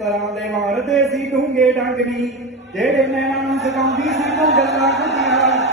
ਮਿੱਤਰਾਂ ਦੇ ਮਾਰਦੇ ਸੀ ਡੂੰਗੇ ਡੰਗਣੀ ਜਿਹੜੇ ਨੈਣਾਂ ਨੂੰ ਸਕਾਉਂਦੀ ਸੀ ਤੂੰ ਗੱਲਾਂ ਗੁੱਡੀਆਂ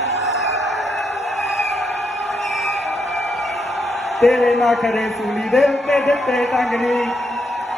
ਤੇਰੇ ਨਖਰੇ ਸੂਲੀ ਦੇ ਉੱਤੇ ਦਿੱਤੇ ਟੰਗਣੀ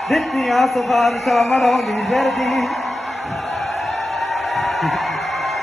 ਦਿੱਤੀਆਂ ਸਫਾਰਸ਼ਾਂ ਮਰਾਉਂਦੀ ਫਿਰਦੀ।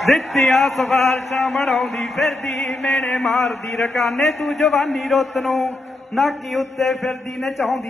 ਦਿੱਤੀਆਂ ਸਫਾਰਸ਼ਾਂ ਮਰਾਉਂਦੀ ਫਿਰਦੀ। ਮੇਨੇ ਮਾਰਦੀ ਰਕਾਨੇ, ਤੂੰ ਜਵਾਨੀ ਰੁੱਤ ਨੂੰ। ਨਾ ਨਾਕੀ ਉੱਤੇ ਫਿਰਦੀ,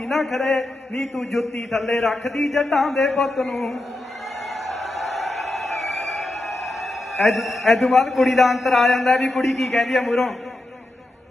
ਨਾ ਖਰੇ। ਨੀ ਤੂੰ ਜੁੱਤੀ ਥੱਲੇ ਰੱਖਦੀ ਜੱਟਾਂ ਦੇ ਪੁੱਤ ਨੂੰ। ਐਦੋਂ ਬਾਅਦ ਕੁੜੀ ਦਾ ਅੰਤਰ ਆ ਜਾਂਦਾ ਵੀ ਕੁੜੀ ਕੀ ਕਹਿੰਦੀ ਆ ਮੂਰੋਂ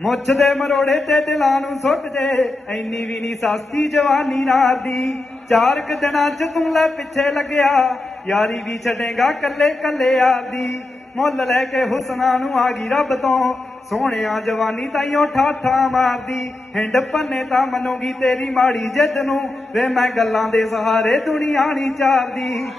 ਮੁੱਛ ਦੇ ਮਰੋੜੇ ਤੇ ਦਿਲਾਂ ਨੂੰ ਸੁੱਟ ਜੇ ਐਨੀ ਵੀ ਨਹੀਂ ਸਸਤੀ ਜਵਾਨੀ ਨਾਰ ਦੀ। ਚਾਰ ਕੁ ਦਿਨਾਂ ਚ ਤੂੰ ਲੈ ਪਿੱਛੇ ਲੱਗਿਆ, ਯਾਰੀ ਵੀ ਛੱਡੇਗਾ ਕੱਲੇ ਕੱਲੇ ਆਦੀ ਮੁੱਲ ਲੈ ਕੇ ਹੁਸਨਾ ਨੂੰ ਆ ਗਈ ਰੱਬ ਤੋਂ ਸੋਹਣਿਆ ਜਵਾਨੀ ਤਾਈਓ ਠਾਠਾ ਮਾਰਦੀ, ਹਿੰਡ ਭੰਨੇ ਤਾਂ ਮੰਨੂਗੀ ਤੇਰੀ ਮਾੜੀ ਜਿੱਦ ਨੂੰ, ਵੇ ਮੈਂ ਗੱਲਾਂ ਦੇ ਸਹਾਰੇ ਦੁਨੀਆ ਨਹੀਂ ਚਾਰਦੀ।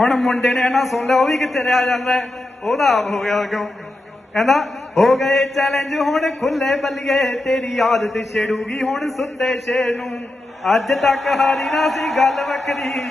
ਹੁਣ ਮੁੰਡੇ ਨੇ ਨਾ ਸੁਣ ਲਿਆ, ਉਹ ਵੀ ਕਿੱਥੇ ਰਿਹਾ ਜਾਂਦਾ ਉਹਦਾ ਆਪ ਹੋ ਗਿਆ ਕਿਉਂ? ਕਹਿੰਦਾ, ਹੋ ਗਏ ਚੈਲੰਜ ਹੁਣ ਖੁੱਲੇ ਬੱਲੀਏ, ਤੇਰੀ ਆਦਤ ਛੇੜੂਗੀ ਹੁਣ ਸੁੱਤੇ ਸ਼ੇਰ ਨੂੰ। ਅੱਜ ਤੱਕ ਹਾਰੀ ਨਾ ਸੀ ਗੱਲ ਵੱਖਰੀ।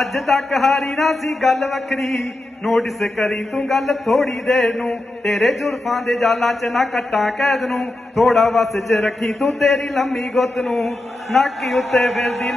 ਅੱਜ ਤੱਕ ਹਾਰੀ ਨਾ ਸੀ ਗੱਲ ਵੱਖਰੀ। ਨੋਟਿਸ ਕਰੀ ਤੂੰ ਗੱਲ ਥੋੜੀ ਦੇਰ ਨੂੰ। ਤੇਰੇ ਜ਼ੁਲਫਾਂ ਦੇ ਜਾਲਾਂ 'ਚ ਨਾ ਕੱਟਾਂ ਕੈਦ ਨੂੰ। ਥੋੜਾ ਵਸ 'ਚ ਰੱਖੀ ਤੂੰ ਤੇਰੀ ਲੰਮੀ ਗੁੱਤ ਨੂੰ। ਨਾਕੀ ਉੱਤੇ ਫਿਰਦੀ